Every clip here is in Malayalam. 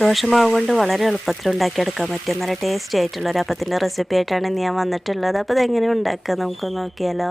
ദോശമാവ് കൊണ്ട് വളരെ എളുപ്പത്തിൽ ഉണ്ടാക്കിയെടുക്കാൻ പറ്റും. നല്ല ടേസ്റ്റി ആയിട്ടുള്ള ഒരു അപ്പത്തിന്റെ റെസിപ്പി ആയിട്ടാണ് ഞാൻ വന്നിട്ടുള്ളത്. അപ്പോൾ ഇതെങ്ങനെ ഉണ്ടാക്കുക നമുക്ക് നോക്കിയാലോ.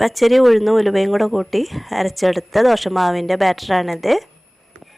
പച്ചരി ഉഴുന്ന് ഉലുവയും കൂടെ കൂട്ടി അരച്ചെടുത്ത ദോശമാവിന്റെ ബാറ്ററാണിത്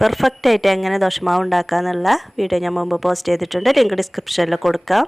പെർഫെക്റ്റ് ആയിട്ട് എങ്ങനെ ദോശമാവ് ഉണ്ടാക്കാമെന്നുള്ള വീഡിയോ ഞാൻ മുമ്പ് പോസ്റ്റ് ചെയ്തിട്ടുണ്ട്. ലിങ്ക് ഡിസ്ക്രിപ്ഷനിൽ കൊടുക്കാം.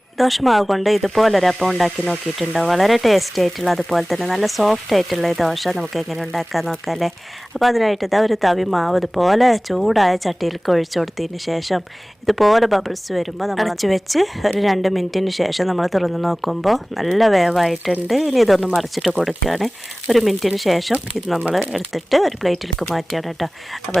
ദോശമാവ് കൊണ്ട് ഇതുപോലൊരപ്പം ഉണ്ടാക്കി നോക്കിയിട്ടുണ്ടോ വളരെ ടേസ്റ്റി ആയിട്ടുള്ള അതുപോലെ തന്നെ നല്ല സോഫ്റ്റ് ആയിട്ടുള്ള ഈ ദോശ നമുക്ക് എങ്ങനെ ഉണ്ടാക്കാൻ നോക്കാം അല്ലേ? അപ്പോൾ അതിനായിട്ട് ഇതാ ഒരു തവി മാവ് ഇതുപോലെ ചൂടായ ചട്ടിയിലേക്ക് ഒഴിച്ചു കൊടുത്തതിന് ശേഷം ഇതുപോലെ ബബിൾസ് വരുമ്പോൾ നമ്മൾ അടച്ച് വെച്ച് ഒരു രണ്ട് മിനിറ്റിന് ശേഷം നമ്മൾ തുറന്ന് നോക്കുമ്പോൾ നല്ല വേവായിട്ടുണ്ട്. ഇനി ഇതൊന്ന് മറിച്ചിട്ട് കൊടുക്കുകയാണ്. ഒരു മിനിറ്റിന് ശേഷം ഇത് നമ്മൾ എടുത്തിട്ട് ഒരു പ്ലേറ്റിലേക്ക് മാറ്റുകയാണ് കേട്ടോ. അപ്പോൾ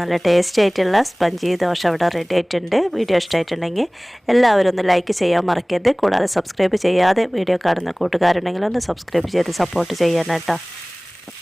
നല്ല ടേസ്റ്റി ആയിട്ടുള്ള സ്പഞ്ചി ദോശ അവിടെ റെഡി ആയിട്ടുണ്ട്. വീഡിയോ ഇഷ്ടമായിട്ടുണ്ടെങ്കിൽ എല്ലാവരും ഒന്ന് ലൈക്ക് ചെയ്യാൻ മറക്കരുത്. കൂടാതെ സബ്സ്ക്രൈബ് ചെയ്യാതെ വീഡിയോ കാണുന്ന കൂട്ടുകാരുണ്ടെങ്കിൽ ഒന്ന് സബ്സ്ക്രൈബ് ചെയ്ത് സപ്പോർട്ട് ചെയ്യണം കേട്ടോ.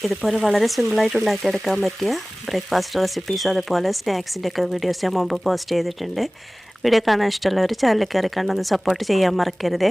ഇതുപോലെ വളരെ സിമ്പിളായിട്ട് ഉണ്ടാക്കിയെടുക്കാൻ പറ്റിയ ബ്രേക്ക്ഫാസ്റ്റ് റെസിപ്പീസ് അതുപോലെ സ്നാക്സിന്റെ ഒക്കെ വീഡിയോസ് ഞാൻ മുമ്പ് പോസ്റ്റ് ചെയ്തിട്ടുണ്ട്. വീഡിയോ കാണാൻ ഇഷ്ടമുള്ളവർ ചാനൽ കയറി കണ്ടൊന്ന് സപ്പോർട്ട് ചെയ്യാൻ മറക്കരുത്.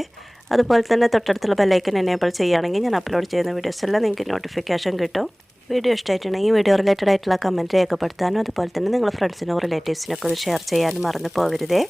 അതുപോലെ തന്നെ തൊട്ടടുത്തുള്ള ബെല്ലൈക്കൻ എനേബിൾ ചെയ്യുകയാണെങ്കിൽ ഞാൻ അപ്ലോഡ് ചെയ്യുന്ന വീഡിയോസ് എല്ലാം നിങ്ങൾക്ക് നോട്ടിഫിക്കേഷൻ കിട്ടും. വീഡിയോ ഇഷ്ടമായിട്ടുണ്ടെങ്കിൽ വീഡിയോ റിലേറ്റഡ് ആയിട്ടുള്ള കമന്റ് രേഖപ്പെടുത്താനും അതുപോലെ തന്നെ നിങ്ങളുടെ ഫ്രണ്ട്സിനോ റിലേറ്റീവ്സിനൊക്കെ ഒന്ന് ഷെയർ ചെയ്യാനും മറന്നു പോകരുതേ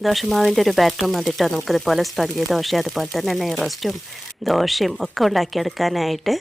ദോശമാവിന്റെ ഒരു ബാറ്റർ മതിട്ടോ നമുക്കിതുപോലെ സ്പഞ്ച് ദോശ അതുപോലെ തന്നെ നെയ്റോസ്റ്റും ദോശയും ഒക്കെ ഉണ്ടാക്കിയെടുക്കാനായിട്ട്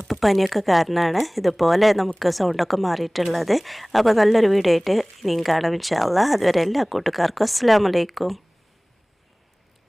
അപ്പോൾ പനിയൊക്കെ കാരണമാണ് ഇതുപോലെ നമുക്ക് സൗണ്ടൊക്കെ മാറിയിട്ടുള്ളത്. അപ്പോൾ നല്ലൊരു വീഡിയോ ആയിട്ട് ഇനിയും കാണാം ഇൻഷാല്ല അതുവരെ എല്ലാ കൂട്ടുകാർക്കും അസ്സാം വലൈക്കും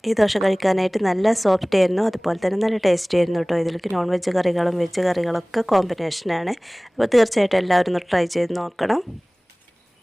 ഈ ദോശ കഴിക്കാനായിട്ട് നല്ല സോഫ്റ്റ് ആയിരുന്നു. അതുപോലെ തന്നെ നല്ല ടേസ്റ്റ് ആയിരുന്നു കേട്ടോ. ഇതിലേക്ക് നോൺ വെജ് കറികളും വെജ് കറികളൊക്കെ കോമ്പിനേഷനാണ് അപ്പോൾ തീർച്ചയായിട്ടും എല്ലാവരും ഒന്ന് ട്രൈ ചെയ്ത് നോക്കണം.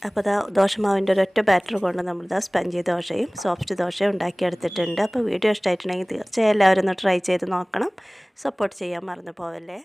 അപ്പോൾ ദാ ദോശമാവിന്റെ ഒരൊറ്റ ബാറ്റർ കൊണ്ട് നമ്മൾ ദാ സ്പഞ്ച് ദോശയും സോഫ്റ്റ് ദോശയും ഉണ്ടാക്കിയെടുത്തിട്ടുണ്ട്. അപ്പോൾ വീഡിയോ ഇഷ്ടമായിട്ടുണ്ടെങ്കിൽ തീർച്ചയായും എല്ലാവരും ഒന്ന് ട്രൈ ചെയ്ത് നോക്കണം. സപ്പോർട്ട് ചെയ്യാൻ മറന്നു പോവല്ലേ?